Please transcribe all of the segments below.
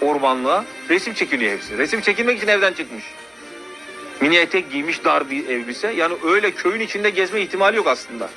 ormanlığa. Resim çekiniyor hepsi. Resim çekilmek için evden çıkmış. Mini etek giymiş dar bir elbise. Yani öyle köyün içinde gezme ihtimali yok aslında.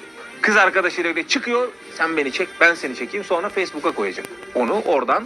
Kız arkadaşıyla birlikte çıkıyor. Sen beni çek, ben seni çekeyim. Sonra Facebook'a koyacak. Onu oradan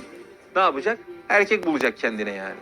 ne yapacak? Erkek bulacak kendine yani.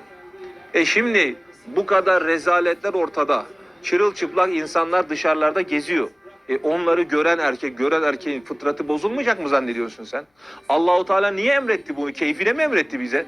E şimdi bu kadar rezaletler ortada. Çırılçıplak insanlar dışarılarda geziyor. E onları gören erkek, gören erkeğin fıtratı bozulmayacak mı zannediyorsun sen? Allahu Teala niye emretti bunu? Keyfine mi emretti bize?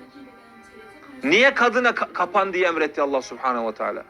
Niye kadına ka- kapan diye emretti Allah Subhanahu ve Teala?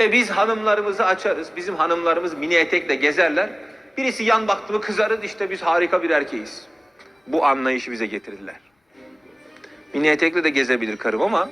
E biz hanımlarımızı açarız. Bizim hanımlarımız mini etekle gezerler. Birisi yan baktı mı kızarır işte biz harika bir erkeğiz. Bu anlayışı bize getirdiler. Mini etekle de gezebilir karım ama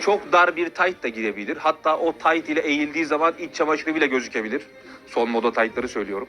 çok dar bir tayt da girebilir. Hatta o tayt ile eğildiği zaman iç çamaşırı bile gözükebilir. Son moda taytları söylüyorum.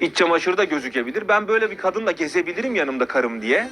İç çamaşırı da gözükebilir. Ben böyle bir kadınla gezebilirim yanımda karım diye.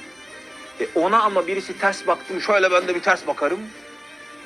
E ona ama birisi ters baktım şöyle ben de bir ters bakarım.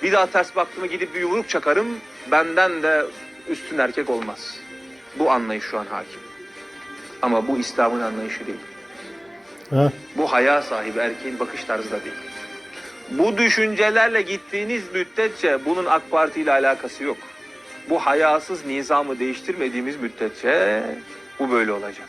Bir daha ters baktığımı gidip bir yumruk çakarım. Benden de üstün erkek olmaz. Bu anlayış şu an hakim. Ama bu İslam'ın anlayışı değil. Ha? Bu haya sahibi erkeğin bakış tarzı da değil. Bu düşüncelerle gittiğiniz müddetçe bunun AK Parti ile alakası yok. Bu hayasız nizamı değiştirmediğimiz müddetçe bu böyle olacak.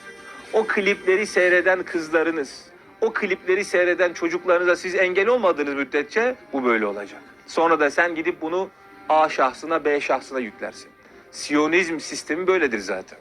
O klipleri seyreden kızlarınız, o klipleri seyreden çocuklarınıza siz engel olmadığınız müddetçe bu böyle olacak. Sonra da sen gidip bunu A şahsına B şahsına yüklersin. Siyonizm sistemi böyledir zaten.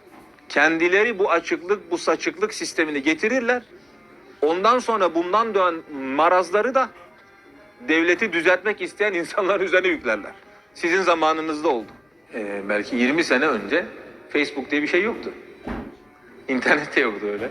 Kendileri bu açıklık, bu saçıklık sistemini getirirler. Ondan sonra bundan dönen marazları da devleti düzeltmek isteyen insanlar üzerine yüklerler. Sizin zamanınızda oldu. Ee, belki 20 sene önce Facebook diye bir şey yoktu. İnternet de yoktu öyle.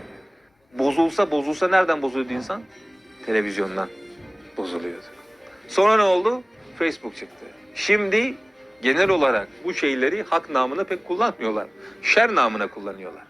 Bozulsa bozulsa nereden bozuluyordu insan? Televizyondan bozuluyordu. Sonra ne oldu? Facebook çıktı. Şimdi genel olarak bu şeyleri hak namına pek kullanmıyorlar. Şer namına kullanıyorlar.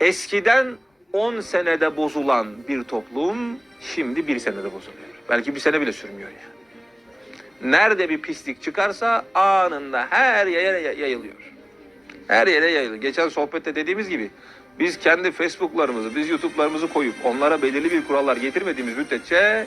Eskiden 10 senede bozulan bir toplum şimdi bir senede bozuluyor. Belki bir sene bile sürmüyor yani. Nerede bir pislik çıkarsa anında her yere yay- yayılıyor. Her yere yayılıyor. Geçen sohbette dediğimiz gibi biz kendi Facebook'larımızı, biz YouTube'larımızı koyup onlara belirli bir kurallar getirmediğimiz müddetçe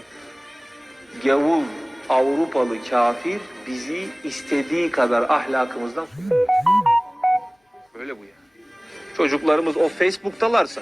gavul, Avrupalı kafir bizi istediği kadar ahlakımızdan. Böyle bu ya. Çocuklarımız o Facebook'talarsa,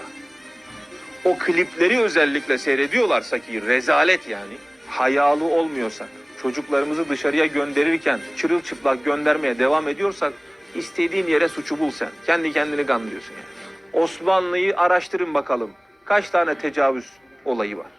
o klipleri özellikle seyrediyorlarsa ki rezalet yani, hayalı olmuyorsak, çocuklarımızı dışarıya gönderirken çırılçıplak göndermeye devam ediyorsak, istediğin yere suçu bul sen. Kendi kendini kandırıyorsun yani. Osmanlı'yı araştırın bakalım. Kaç tane tecavüz olayı var?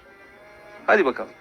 Hadi bakalım.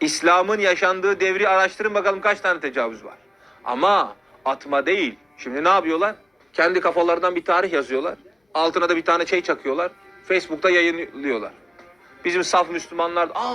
İslam'ın yaşandığı devri araştırın bakalım kaç tane tecavüz var. Ama atma değil. Şimdi ne yapıyorlar? Kendi kafalarından bir tarih yazıyorlar. Altına da bir tane şey çakıyorlar. Facebook'ta yayınlıyorlar. Bizim saf Müslümanlar aa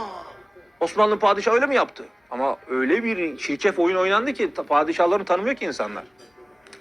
Osmanlı padişahı öyle mi yaptı? Ama öyle bir çirkef oyun oynandı ki padişahlarını tanımıyor ki insanlar.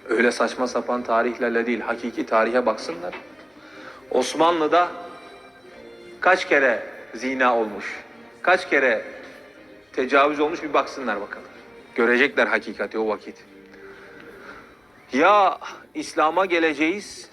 Öyle saçma sapan tarihlerle değil, hakiki tarihe baksınlar. Osmanlı'da kaç kere zina olmuş, kaç kere tecavüz olmuş bir baksınlar bakalım. Görecekler hakikati o vakit. Ya İslam'a geleceğiz,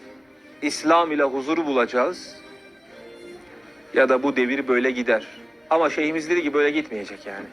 İslam ile huzuru bulacağız ya da bu devir böyle gider. Ama şeyhimiz dedi ki böyle gitmeyecek yani.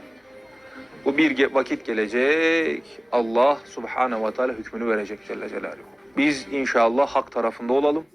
Bu bir vakit gelecek, Allah subhanehu ve teala hükmünü verecek Celle Celaluhu. Biz inşallah hak tarafında olalım,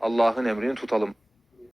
Allah'ın emrini tutalım.